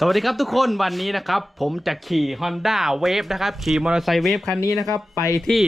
สวัสดีครับทุกคนวันนี้นะครับ ผมจะขี่ Honda Wave นะครับ ขี่มอเตอร์ไซค์เวฟคันนี้นะครับ ไปที่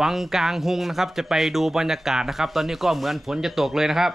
วังกลางหุงนะครับ จะไปดูบรรยากาศนะครับ ตอนนี้ก็เหมือนฝนจะตกเลยนะครับ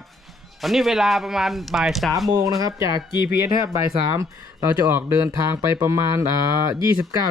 ตอนนี้เวลาประมาณบ่ายสามโมงนะครับ จาก GPS นะครับบ่ายสามเราจะออกเดินทางไปประมาณอ่า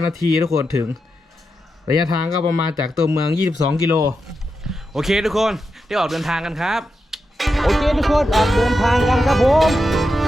29นาทีทุกคนถึง ระยะทางก็ประมาณจากตัวเมือง 22 กิโลโอเคทุกคนได้ออกเดินทางกันครับ โอเคทุกคนออกเดินทางกันครับผม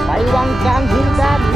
ไปวังกลางหุงกัน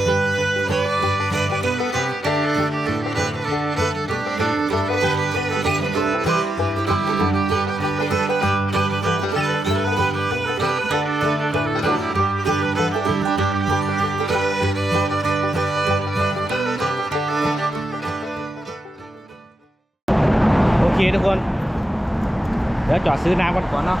จอดซื้อน้ำกันก่อนเนาะ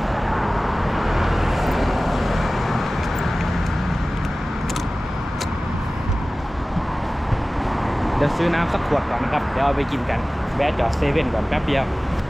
เดี๋ยวซื้อน้ำสักขวดก่อนนะครับ เดี๋ยวเอาไปกินกันแวะจอดเซเว่นก่อนแป๊บเดียว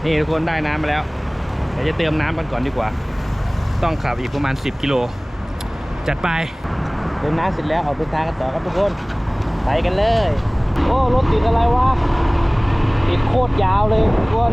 นี่ทุกคนได้น้ำมาแล้ว เดี๋ยวจะเติมน้ำกันก่อนดีกว่า ต้องขับอีกประมาณ 10 กิโล จัดไปเติมน้ำเสร็จแล้วออกเดินทางกันต่อครับทุกคน ไปกันเลย โอ้ รถติดอะไรวะ ติดโคตรยาวเลยทุกคน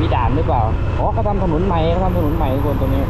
มีด่านหรือเปล่า อ๋อเขาทำถนนใหม่เขาทำถนนใหม่คนตรงนี้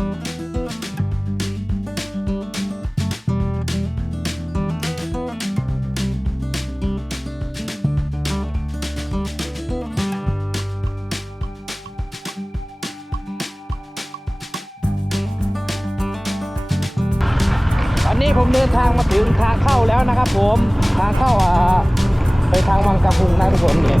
ไปทางวังกะพุงนะทุกคนเนี่ย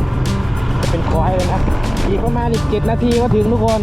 จะเป็นคอยเลยนะอีกประมาณอีกเจ็ดนาทีก็ถึงทุกคน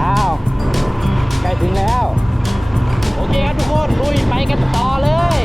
อ้าวใกล้ถึงแล้ว โอเคครับทุกคนลุยไปกันต่อเลย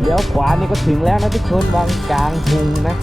เลี้ยวขวานี่ก็ถึงแล้วนะทุกคนวังกลางหุงนะ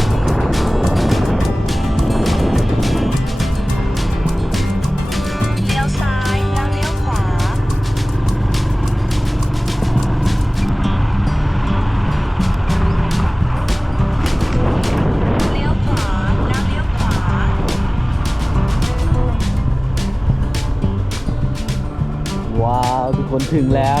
ถึงแล้ว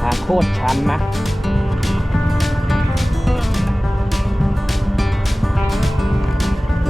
ทางโคตรชันนะ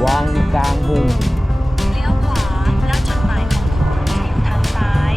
วังกลางหุงเลี้ยวขวาแล้วจุดหมายของคุณจะอยู่ทางซ้าย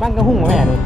บ้านกลางหุงเหรอแม่นี่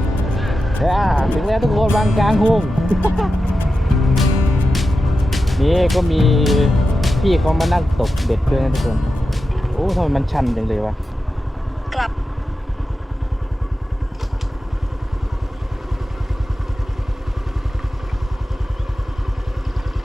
เฮ้ยอะถึงแล้วทุกคนวังกลางหุงนี่ก็มีพี่เขามานั่งตกเบ็ดด้วยนะทุกคน โอ้ทำไมมันชันจังเลยวะ กลับ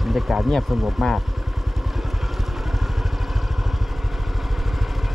บรรยากาศเงียบสงบมาก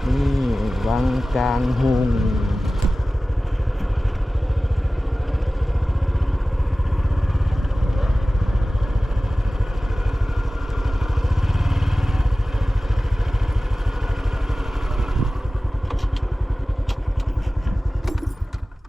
นี่ วังกลางหุง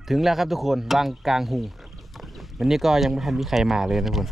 ถึงแล้วครับทุกคนวางกลางหุงวันนี้ก็ยังไม่ทันมีใครมาเลยนะทุกคน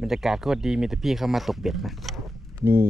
บรรยากาศโคตรดีมีแต่พี่เข้ามาตกเบ็ดนะนี่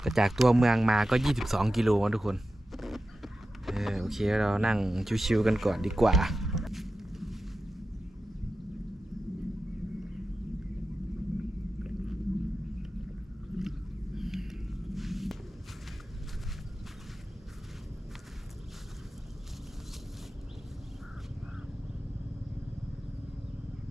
แต่จากตัวเมืองมาก็ 22 กิโลนะทุกคนเออโอเคเรานั่งชิวๆกันก่อนดีกว่า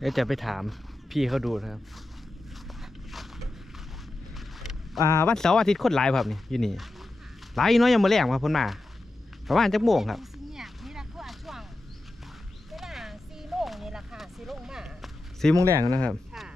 เดี๋ยวจะไปถามพี่เขาดูนะครับ อ่าวันเสาร์อาทิตย์คนหลายบ่ครับนี่อยู่นี่หลายอยู่เน้อยยังมาแรงครับเพ่นมาประมาณจักโมงครับ สิเนี่ยนี่ละคือช่วงเวลาสี่โมงนี่ละค่ะสิลงมาสี่โมงแรงนะครับค่ะ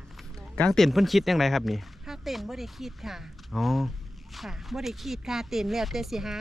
กลางเต็นท์เพิ่นคิดยังไงครับนี่ค่าเต้นบ่ได้คิดค่ะ อ๋อค่ะบ่ได้คิดค่าเต้นแล้วแต่สิหา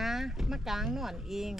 มากลางนอนเอง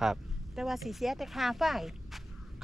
ครับ แต่ว่าสิเสียแต่ค่าไฟ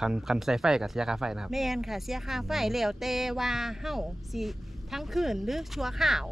คันคันใส่ไฟกับเสียค่าไฟนะครับ แม่นค่ะเสียค่าไฟแล้วแต่ว่าเฮาสิทั้งคืนหรือชั่วข้าว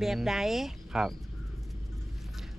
แบบใดครับ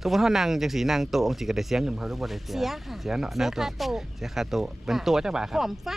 ทุกคนเขานั่งจังสีนั่งโต๊ะจังสีก็ได้เสียเงินเขาทุกคนได้เสีย เสียค่ะเสียเนาะเสีนั่ยงโต๊ะค่าโต๊ะเสียค่าโต๊ะเป็นโต๊ะจักบาทคพรับร้อมไฟ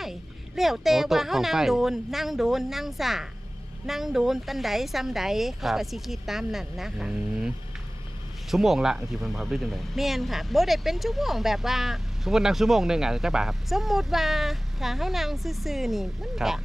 แล้วแต่โอ้โต๊ะว่าเฮาพร้อมนั่ไฟงโดน นั่งโดนนั่งสานั่งโดนปันใดซ้ำใดเขาครับก็สิคิดตามนั้นนะอืคะม ชั่วโมงละที่เพิ่นครับด้วยจังไดแม่นค่ะบ่ได้เป็นชั่วโมงแบบว่า สมมตินั่งชั่วโมงหนึงอะจักบาทครับ สมมุติว่าถ้าเฮานั่งซื่อๆนี่มันครัจะบ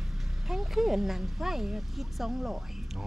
ทั้งคืนนั่นไฟก็คิด200อ๋อ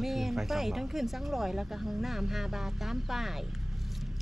แม่นไฟไฟสองบาททั้งคืน200แล้วก็ห้องน้ำ5บาทตามป้าย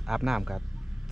อาบน้ำกับ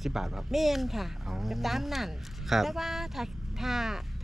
สิบบาทครับแม่นค่ะอ๋อก็ตามนั่น ครับ แต่ว่าถ้าถ้า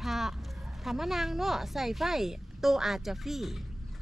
ถ้าถ้ามานางเนาะใส่ไฟโตอาจจะฟรี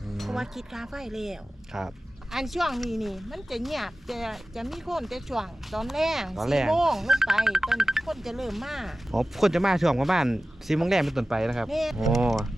อืมเพราะว่าคิดค่าไฟแล้ว ครับ อันช่วงนี้นี่ มันจะเงียบจะจะมีคนแต่ช่วงตอนแรกตอนแรกสี่โมงลงไปตอนคนจะเริ่มมาอ๋อคนจะมาช่วงประมาณสี่โมงแรกเป็นต้นไปนะครับแม่นอ๋อ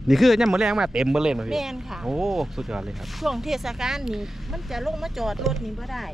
นี่คือย่ำมื้อแรงมาเต็มเบอร์เลยมาพี่แม่นค่ะ โอ้สุดยอดเลยครับช่วงเทศกาลนี่มันจะลงมาจอดรถนี่บ่ได้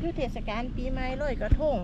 คือเทศกาลปีใหม่ลอยกระทง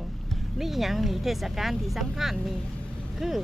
นี่อหย่างนี่เทศกาลที่สำคัญนี่คือ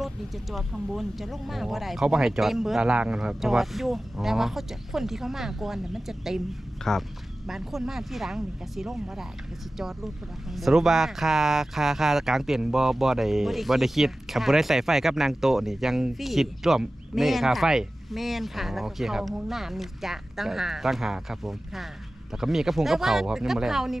รถนี่จะจอดข้างบนจะลงมาบ่ได้เขาบ่ให้จอดต็มเบิดด้านล่างนะครับเพจราะอว่า ดอยู่อ๋อ แต่ว่าเขาจะคนที่เขามาก่อนน่ะมันจะเต็มครับ บานคนมาที่หลังนี่ก็สิลงบ่ได้ก็สิจอดรถพุ่นล่ะข้างบน สรุปว่าคาคาคากลางเต็นท์บ่บ่ได้บ่ได้บ่ได้คิดคิดขับค่ะบ่ได้ใส่ไฟกับนางโต๊ะนี่ยังฟรีคิดร่วมในแม่นค่าค่ะไฟ แม่นค่ะ อ๋อแล้วโอก็เคครับเข้าห้องน้ำนี่จะตั้งหากตั้งหากครับผม ค่ะ แล้วก็มีกระพงกับเขาครับแต่ยังว่าบ่แรงกับเขานี่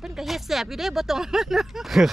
เพิ่นก็เฮ็ดแซ่บอยู่เด้บ่ต้อง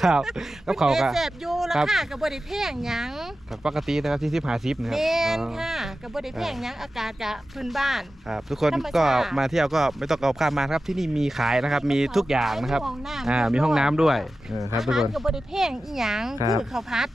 ครับกับเขาเฮ็ก็ดแซ่บอยู่ราครับคาก็บ่ได้แพงหยังกับปกตินะครับที่10 50นะครับแม่นอ๋อค่ะก็บ่ได้แพงหยังอากาศก็พื้นบ้าน ครับทุกคนธรรมชาติ ก็มาเที่ยวก็ไม่ต้องเอาข้ามมาครับที่นี่มีขายนะครับมีทุกอย่างนะครับมีห้องน้ำอ่ามีห้องน้ำด้วยเออครับทุกคน อาหารก็บ่ได้แพงอีหยังครับ คือข้าวผัด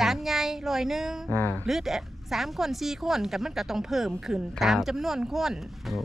จานใหญ่ร้อยหนึงอ่า หรือแต่สามคนสี่คนก็มันก็ต้องเพิ่มขึ้นครับ ตามจำนวนคนโอ้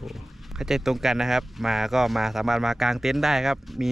เข้าใจตรงกันนะครับ มาก็มาสามารถมากางเต็นท์ได้ครับ มี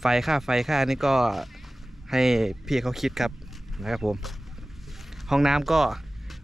ไฟค่าไฟค่านี่ก็ให้พี่เขาคิดครับนะครับผม ห้องน้ำก็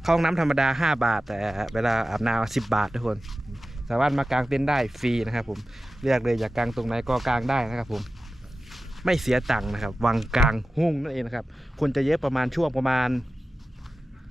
ห้องน้ำธรรมดา 5 บาท แต่เวลาอาบน้ำ10บบาททุกคน สามารถมากางเต็นท์ได้ฟรีนะครับ ผมเลือกเลยอยากกางตรงไหนก็กางได้นะครับผมไม่เสียตังค์นะครับวังกลางหุ้งนั่นเองนะครับคนจะเยอะประมาณช่วงประมาณ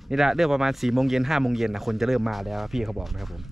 นี่แหละเรื่องประมาณ4ี่โมงเย็นห้าโมงเย็นนะคนจะเริ่มมาแล้วพี่เขาบอกนะครับผม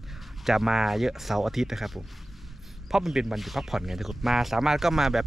จะมาเยอะเสาร์อาทิตย์นะครับผมเพราะมันเป็นวันหยุดพักผ่อนไงทุกคนมา สามารถก็มาแบบ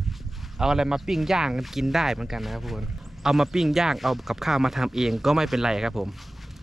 เอาอะไรมาปิ้งย่างกันกินได้เหมือนกันนะครับทุกคนเอามาปิ้งย่างเอากับข้าวมาทำเองก็ไม่เป็นไรครับผม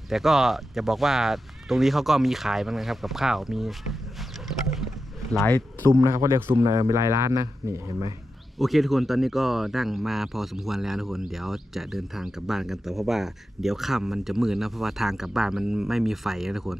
แต่ก็จะบอกว่าตรงนี้เขาก็มีขายเหมือนกันครับ กับข้าวมีหลายซุ้มนะครับเขาเรียกซุ้มนะมีหลายร้านนะนี่เห็นไหมโอเคทุกคนตอนนี้ก็นั่งมาพอสมควรแล้วทุกคนเดี๋ยวจะเดินทางกลับบ้านกันต่อเพราะว่าเดี๋ยวค่ำมันจะมืดนะเพราะว่าทางกลับบ้านมันไม่มีไฟนะทุกคน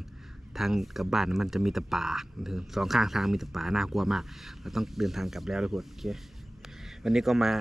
ทางกลับบ้านมันจะมีแต่ป่าสองข้างทางมีแต่ป่าน่ากลัวมากเราต้องเดินทางกลับแล้วทุกคนโอเควันนี้ก็มา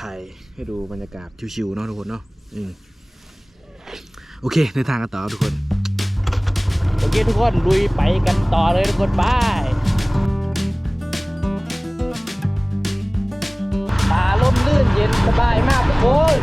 ถ่ายให้ดูบรรยากาศชิวๆเนาะทุกคนเนาะอืมโอเคเดินทางกันต่อทุกคนโอเคทุกคนลุยไปกันต่อเลยทุกคนไปป่าล่มลื่นเย็นสบายมากทุกคน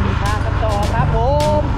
เดินทางกันต่อครับผม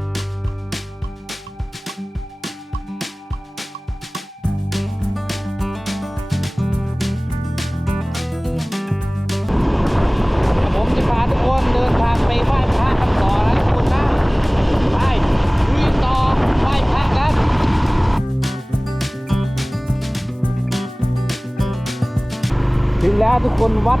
ทุกคนวัด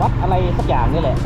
วัดอะไรสักอย่างนี่แหละ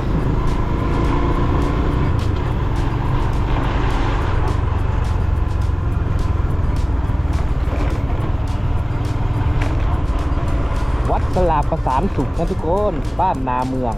วัดสลาประสานสุขนะทุกคน บ้านนาเมือง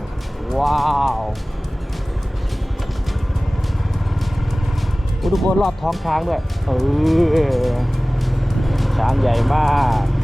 ว้าวทุกคนรอบท้องช้างด้วย เออช้างใหญ่มาก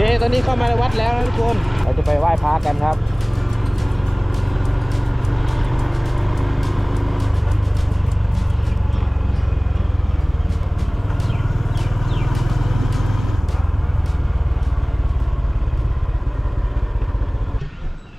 เคตอนนี้เข้ามาในวัดแล้วนะทุกคน เราจะไปไหว้พระกันครับ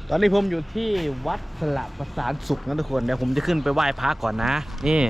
ตอนนี้ผมอยู่ที่วัดสลับประสานสุขนะทุกคนเดี๋ยวผมจะขึ้นไปไหว้พระก่อนนะ นี่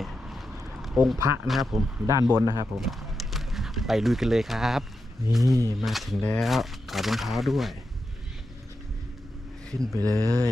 องค์พระนะครับผมด้านบนนะครับผม ไปลุยกันเลยครับ นี่มาถึงแล้วถอดรองเท้าด้วย ขึ้นไปเลย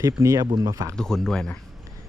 ทริปนี้อาบุญมาฝากทุกคนด้วยนะ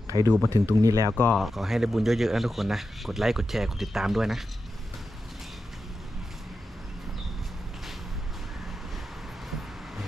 ใครดูมาถึงตรงนี้แล้วก็ขอให้ได้บุญเยอะๆนะทุกคนนะ กดไลค์กดแชร์กดติดตามด้วยนะ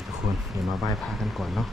ทุกคนเดี๋ยวมาไหว้พระกันก่อนเนาะ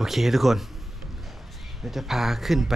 โอเคทุกคนเราจะพาขึ้นไป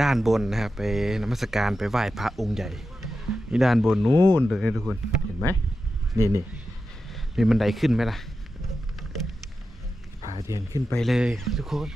ด้านบนนะครับ ไปนมัสการไปไหว้พระองค์ใหญ่นี่ด้านบนนู้นเลยทุกคนเห็นไหมนี่นี่มีบันไดขึ้นไหมล่ะพาเดียนขึ้นไปเลยทุกคน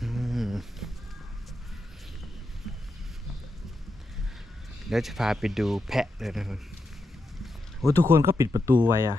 อืมเดี๋ยวจะพาไปดูแพะเลยนะทุกคนโอ้ทุกคนก็ปิดประตูไว้อะ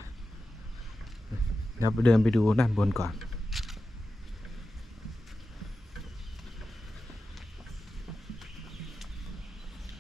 ดี๋ยวเดินไปดูด้านบนก่อน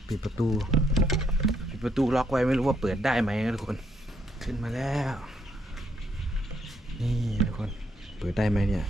ปิดประตู ปิดประตูล็อกไว้ไม่รู้ว่าเปิดได้ไหมนะทุกคน ขึ้นมาแล้ว นี่ทุกคน เปิดได้ไหมเนี่ย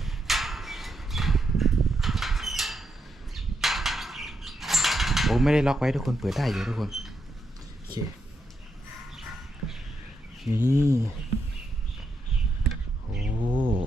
โอ้ไม่ได้ล็อกไว้ทุกคนเปิดได้อยู่ทุกคน โอเค นี่ โอ้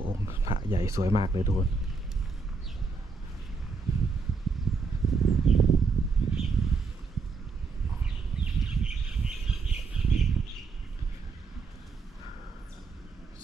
องค์พระ ใหญ่สวยมากเลยทุกคน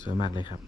สวยมากเลยครับ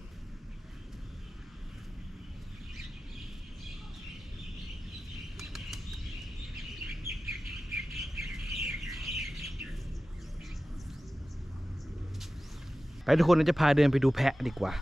ไปทุกคนเราจะพาเดินไปดูแพะดีกว่า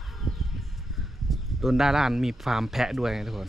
ต้นด้านล่างมีฟาร์มแพะด้วยนะทุกคน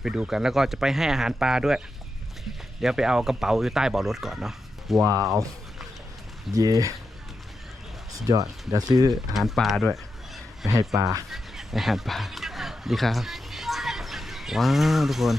ไปดูกันแล้วก็จะไปให้อาหารปลาด้วย เดี๋ยวไปเอากระเป๋าอยู่ใต้เบาะรถก่อนเนาะว้าว เย่สุดยอดเดี๋ยวซื้ออาหารปลาด้วยไปให้ปลาให้อาหารปลาดีครับ ว้าวทุกคน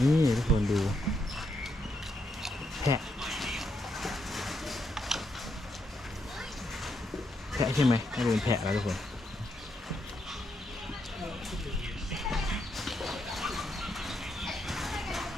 นี่ทุกคนดู แพะ แพะใช่ไหมไม่รู้เป็นแพะแล้วทุกคน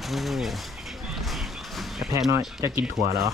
โอ้แต่แพะน้อยจะกินถั่วเหรอ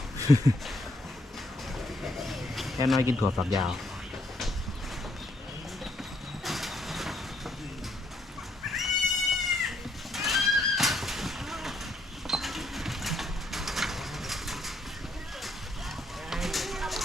แพะน้อยกินถั่วฝักยาว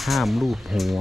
ห้ามลูบหัว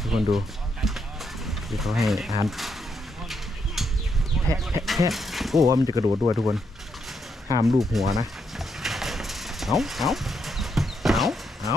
ทุกคนดูดูเขาให้อาหารแพะแพะแพะโอ้มันจะกระโดดด้วยทุกคน ห้ามลูบหัวนะ เอาเอาเอาเอา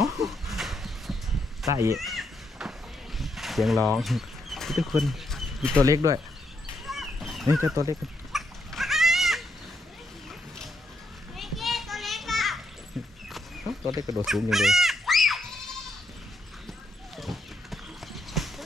ใส่เสียงร้องทุกคนมีตัวเล็กด้วย นี่เจ้าตัวเล็กกันเอ้าตัวเล็กกระโดดสูงอย่างเลย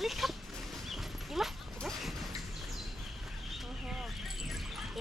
เฮ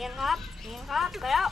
งครับเฮงครับแล้ว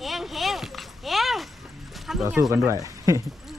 เฮงเฮงเฮงทำต่อสู้กันด้วย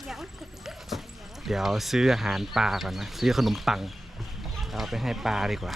อย่างเดี๋ยวซื้ออาหารปลาก่อนนะ ซื้อขนมปัง เอาไปให้ปลาดีกว่า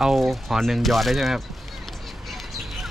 เอาห่อหนึ่งหยอดได้ใช่ไหมครับ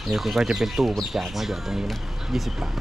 นี่คุณก็จะเป็นตู้บริจาคมาหยอดตรงนี้นะยี่สิบบาท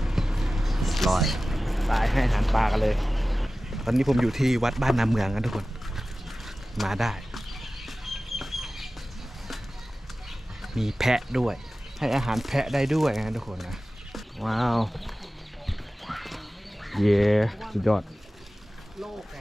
ร้อยตายให้อาหารปลากันเลย ตอนนี้ผมอยู่ที่วัดบ้านนาเมืองกันทุกคน มาได้ มีแพะด้วย ให้อาหารแพะได้ด้วยนะทุกคนนะ ว้าว เย่สุดยอดโลกไง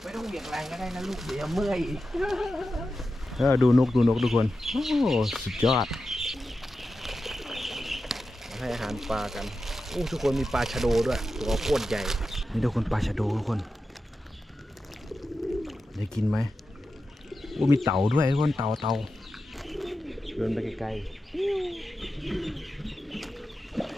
ไปทุต้องเบี่ยงแรงก็ได้นะลูกเดี๋ยวเมื่อยเออดูนกดูนกทุกคน โอ้ สุดยอด ให้อาหารปลากัน โอ้ทุกคนมีปลาชะโดด้วยตัวโคตรใหญ่นี่ทุกคนปลาชะโดทุกคนได้กินไหมโอ้มีเต่าด้วยทุกคนเต่าเต่าเดินไปไกลๆ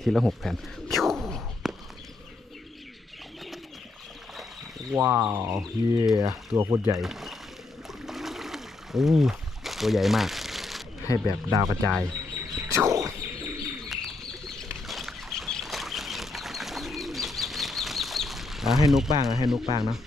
ทีละหกแผ่นพิ้วว้าวเย่ตัวโคตรใหญ่โอ้ตัวใหญ่มาก ให้แบบดาวกระจาย เอาให้นุกบ้างนะให้นุกบ้างเนาะ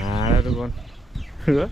อามาแล้วทุกคนเหือ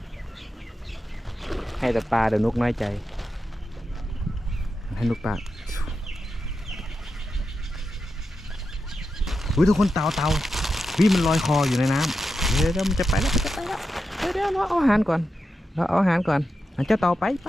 ให้แต่ปลาเดี๋ยวนกน้อยใจ ให้นกบ้างอุ้ยทุกคนเต่าเต่าวิมันลอยคออยู่ในน้ำเดี๋ยวเดี๋ยวมันจะไปแล้วมันจะไปแล้วเดี๋ยวเดี๋ยวเราเอาอาหารก่อนเราเอาอาหารก่อนอันจ้าเต่าไปไป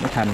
ไม่ทัน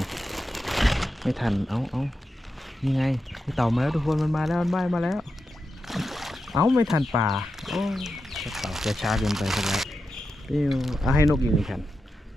ไม่ทันเอาเอา นี่ไงไอ้เต่ามาแล้วทุกคนมันมาแล้วมันว่ายมาแล้ว เอาไม่ทันป่าโอ้เจ้าเต่าจะช้าเกินไปซะแล้วพิวเอาให้นกอยู่นี่คัน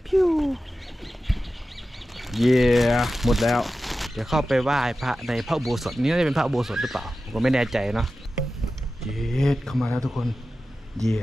พิวเย่หมดแล้ว เดี๋ยวเข้าไปไหว้พระในพระอุโบสถนี่น่าจะเป็นพระอุโบสถหรือเปล่าผมก็ไม่แน่ใจเนาะเย็ดเข้ามาแล้วทุกคน เย่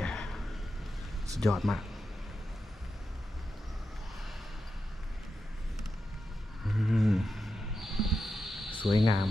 สุดยอดมากอืม สวยงาม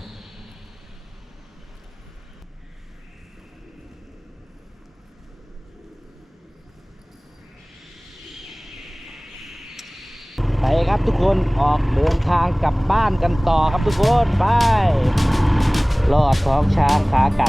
ไปครับทุกคนออกเดินทางกลับบ้านกันต่อครับทุกคน ไป รอดท้องช้างขากลั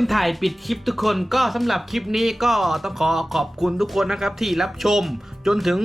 มถ่ายปิดคลิปทุกคนก็สำหรับคลิปนี้ก็ต้องขอขอบคุณทุกคนนะครับที่รับชมจนถึง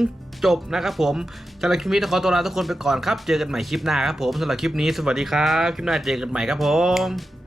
จบนะครับผมสำหรับคลิปนี้ต้องขอตัวลาทุกคนไปก่อนครับ เจอกันใหม่คลิปหน้าครับผมสำหรับคลิปนี้สวัสดีครับ คลิปหน้าเจอกันใหม่ครับผม